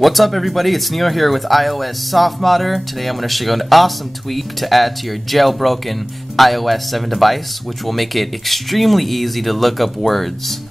What's up everybody, it's Neo here with iOS Softmodder. Today I'm going to show you an awesome tweak to add to your jailbroken iOS 7 device, which will make it extremely easy to look up words.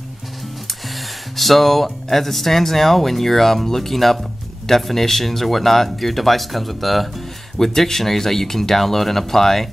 So, as it stands now, when you're um, looking up definitions or whatnot, your device comes with, the, with dictionaries that you can download and apply,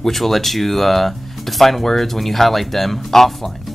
which will let you uh, define words when you highlight them offline.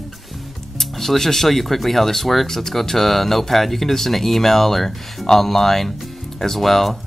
So let's just show you quickly how this works. Let's go to Notepad. You can do this in an email or online as well.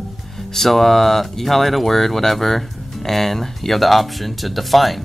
So uh, you highlight a word, whatever, and you have the option to define.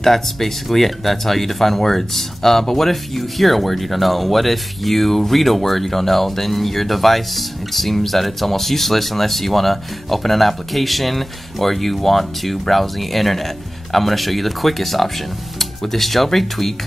That's basically it. That's how you define words. Uh, but what if you hear a word you don't know? What if you read a word you don't know? Then your device, it seems that it's almost useless unless you want to open an application or you want to browse the internet. I'm going to show you the quickest option with this jailbreak tweak,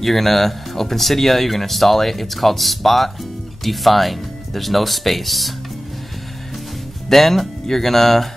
you're gonna open Cydia, you're gonna install it. It's called Spot Define. There's no space. Then you're gonna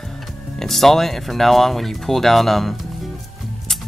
install it, and from now on, when you pull down um,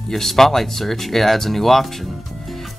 your Spotlight search, it adds a new option.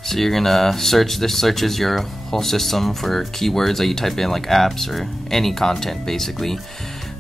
So you're gonna search. This searches your whole system for keywords that you type in, like apps or any content, basically.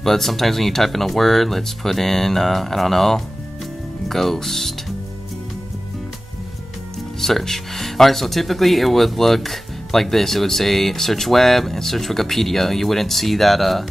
But sometimes when you type in a word, let's put in, uh, I don't know, ghost search. Alright, so typically it would look like this. It would say search web and search Wikipedia. You wouldn't see that, uh,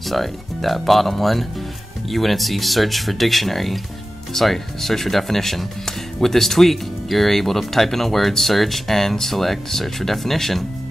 sorry, that bottom one. You wouldn't see search for dictionary. Sorry, search for definition. With this tweak, you're able to type in a word, search, and select search for definition.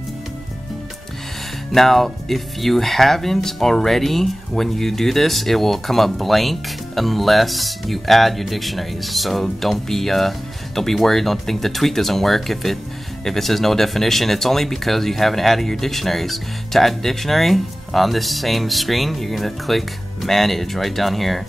Now, if you haven't already, when you do this, it will come up blank unless you add your dictionaries. So don't be uh, don't be worried. Don't think the tweak doesn't work if it if it says no definition. It's only because you haven't added your dictionaries. To add a dictionary on this same screen, you're gonna click Manage right down here.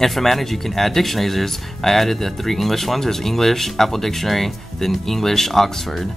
And for Manage, you can add dictionaries. There's I added the three English ones. There's English, Apple Dictionary, then English, Oxford.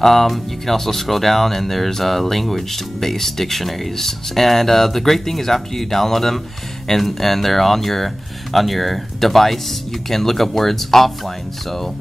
Um, you can also scroll down and there's uh, language-based dictionaries. And uh, the great thing is after you download them and and they're on your on your device, you can look up words offline. So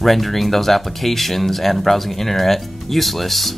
rendering those applications and browsing the internet useless.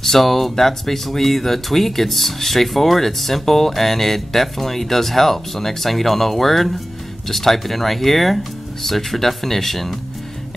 So that's basically the tweak. It's straightforward, it's simple, and it definitely does help. So next time you don't know a word, just type it in right here, search for definition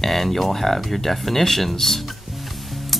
and you'll have your definitions.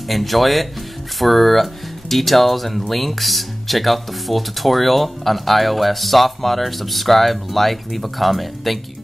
Enjoy it. For details and links, check out the full tutorial on iOS Softmodder. Subscribe, like, leave a comment. Thank you.